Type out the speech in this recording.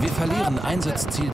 Wir verlieren Einsatzziel.